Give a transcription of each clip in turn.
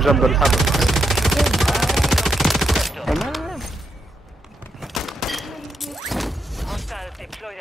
من جنب الحبل.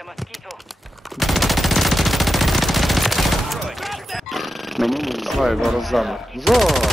mosquito. هاي برزانة زور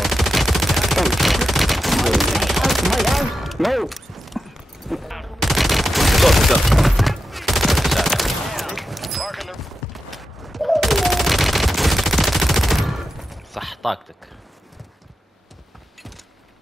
صح طاقتك.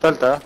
ثالثة.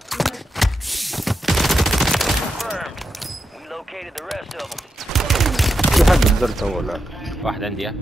في حد نزلت واحد عندي.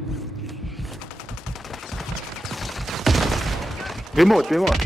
بيموت بيموت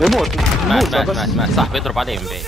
بيموت مات بيموت مات مات مات. صح بيضرب علي من بعيد.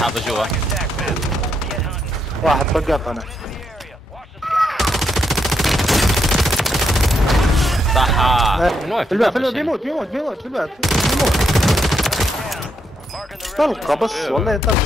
حاطه جوا. واحد فقط أنا. the صح من وين في الباب في الباب الباب بيموت بيموت بيموت في الباب بيموت Marking the rest. طلقة بس والله طلقة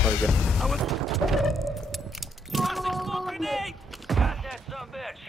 Got that some bitch.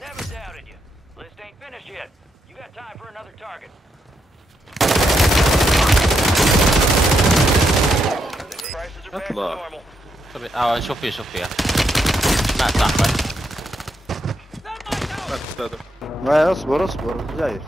Never doubted you. List ain't finished yet. You got time for another target. Prices are back to اطلع. normal. طب اه شوف فيه شوف فيه مات صح بس ما اصبر اصبر جاي.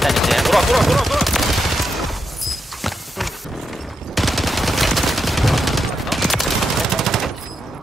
ثاني شيء وراك وراك وراك وراك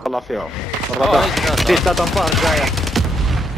طلع فيهم أوه، الرابع إيش ده؟ في ثلاث أنفار جاية.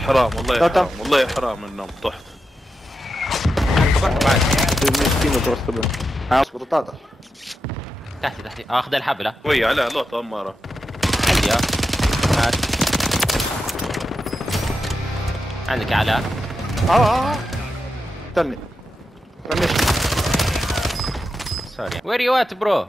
حرام والله حرام. والله حرام إنهم طحت. بعد مسكين وترست بهم. ها اصبر طاطا تحتي تحتي آه، آخذ الحبلة. وي على لوطة امارة مات عندك يا علاء آه آه. استني فنش سوري. وير يو ات برو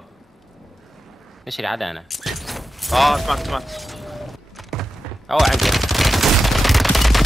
إيش اللي عدا أنا. آه سمعت سمعت. أو عندي.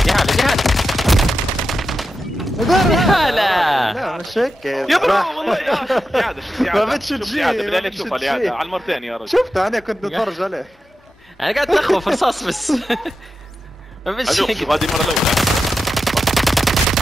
دي هذا لا لا مش هيك يا برو والله ما بدش تجي،. لعادة على المرتين يا رجل. شفته أنا كنت بتفرج عليه. أنا قاعد اتلخبط في الرصاص بس. ما فيش شوف شيء. هذه المرة الأولى.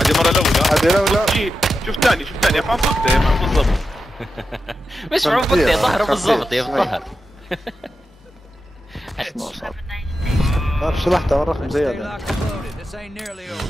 هذه المرة الأولى. هذه جي، شوف ثاني شوف ثاني. أفهم صوته أفهم بالضبط مش معروف يا ظهره بالضبط يا. الظهر طيب شو لحظة